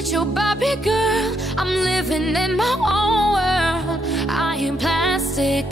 Not your Barbie girl. I'm living in my own world. I am plastic.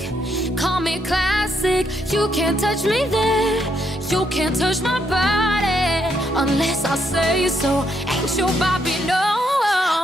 Call me classic. You can't touch me there. You can't touch my body unless I say so. Ain't your Barbie no.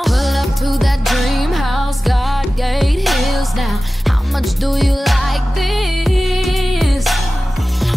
Pull up to that dream house, God gate hills now. How much do you like this?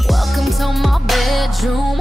Welcome to my bedroom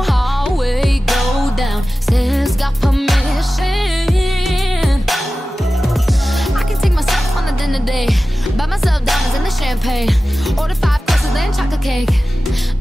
and the. Order five courses, then chocolate cake.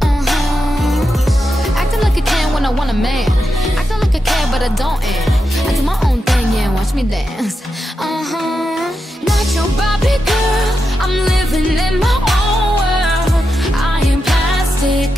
Uh huh. Acting like a can when I want a man. Acting like I care, but I don't. And I do my own thing, yeah. Watch me dance. Uh huh. Not your Barbie girl. I'm living in my own world. I am plastic.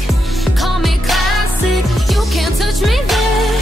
Call me classic. You can't touch me there.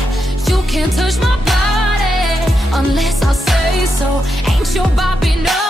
You can't touch my body unless I say so. Ain't your Barbie no?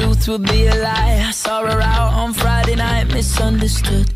Truth would be a lie. I saw her out on Friday night, misunderstood.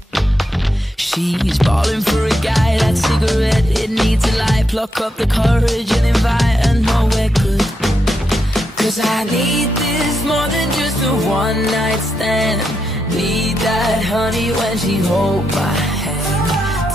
She's balling for a guy, that cigarette, it needs a light. Pluck up the courage and invite her nowhere good. Cause I need this more than just a one night stand. Need that honey when she hold my hand.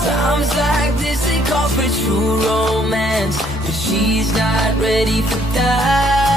Times like this, they call for true romance. But she's not ready for that.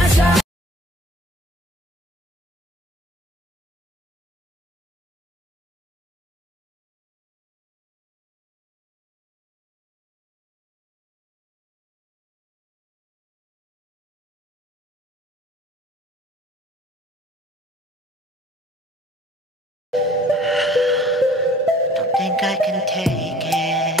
Think I can take it.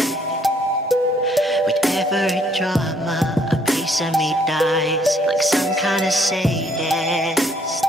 With every drama, a piece of me dies like some kind of sadist.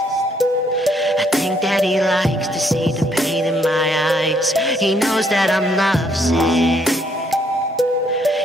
I think that he likes to see the pain in my eyes. He knows that I'm lovesick.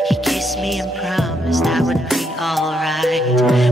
He kissed me and promised I would be alright.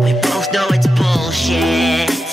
We both know it's bullshit.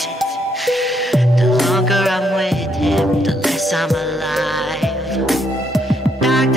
The longer I'm with him, the less I'm alive.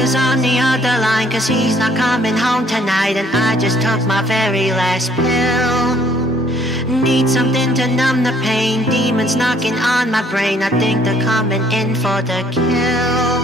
Doctor's on the other line, cause he's not coming home tonight. And I just took my very last pill. Need something to numb the pain. Demons knocking on my brain. I think they're coming in for the kill.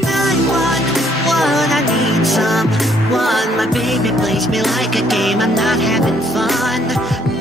911, I need someone. My baby plays me like a game. I'm not having fun.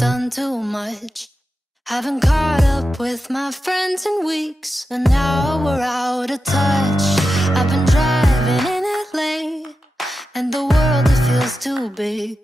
Done too much? Haven't caught up with my friends in weeks, and now we're out of touch. I've been driving in LA, and the world it feels too big.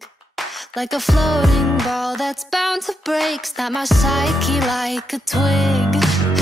Like a floating ball that's bound to break. Snap my psyche like a twig.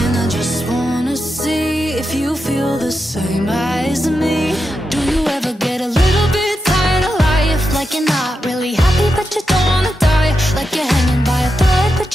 And I just wanna see if you feel the same as me. Do you ever get a little bit tired of life? Like you're not really happy, but you don't wanna die. Like you're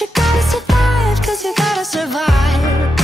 you gotta survive. Cause you gotta survive.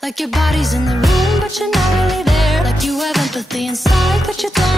Like your body's in the room, but you're not really there. Like you have empathy inside, but you don't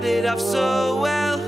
started off so well.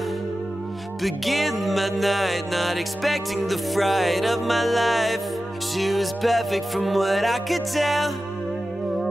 Begin my night, not expecting the fright of my life. She was perfect from what I could tell.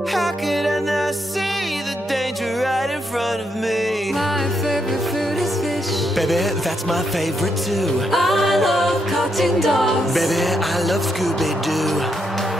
How could I not see the danger right in front of me? My favorite food is fish. Baby, that's my favorite too. I love cutting dogs. Baby, I love Scooby Doo.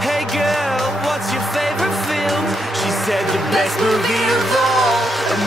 Hey girl, what's your favorite film? She said the best movie of all,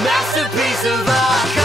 masterpiece of art.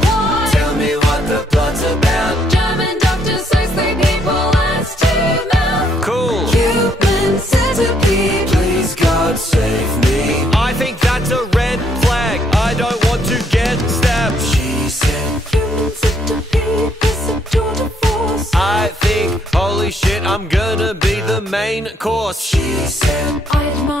God, save me. I think that's a red flag. I don't want to get stabbed. She said, Human centipede is a tour de force. I think, holy shit, I'm gonna be the main course. She said, I admire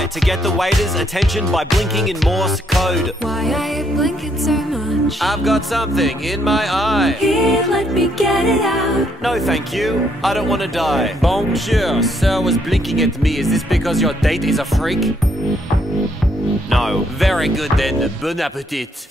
try to get the waiter's attention by blinking in Morse code. Why are you blinking so much? I've got something in my eye. Here, let me get it out. No, thank you. I don't want to die. Bonjour, sir was blinking at me. Is this because your date is a freak? No. Very good then. Bon appetit.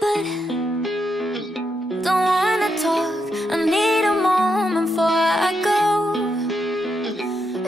But don't wanna talk. I need a moment before I go.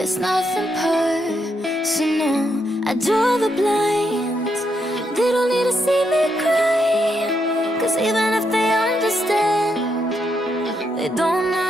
It's nothing personal. I draw the blinds. They don't need to see me cry. Cause even if they understand, they don't understand.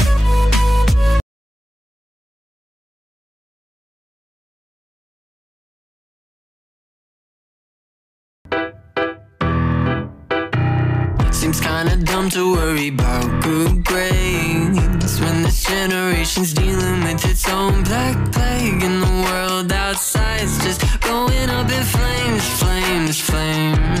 Kinda to worry about good grades when this generation's dealing with its own black plague, and the world outside's just going up in flames, flames, flames.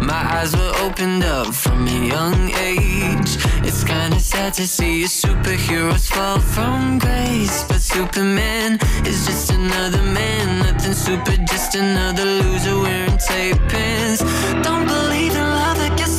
My eyes were opened up from a young age. It's kinda sad to see your superheroes fall from grace. But Superman is just another man. Nothing super, just another loser wearing tape pins. Don't believe in love, I guess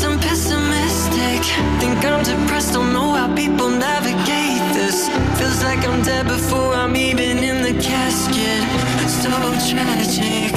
dead before I'm even in the casket. So tragic.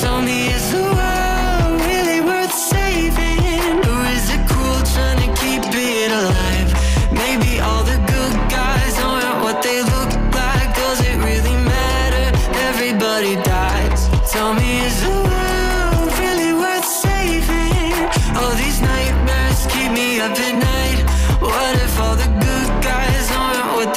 Tell me, is the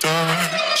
dies.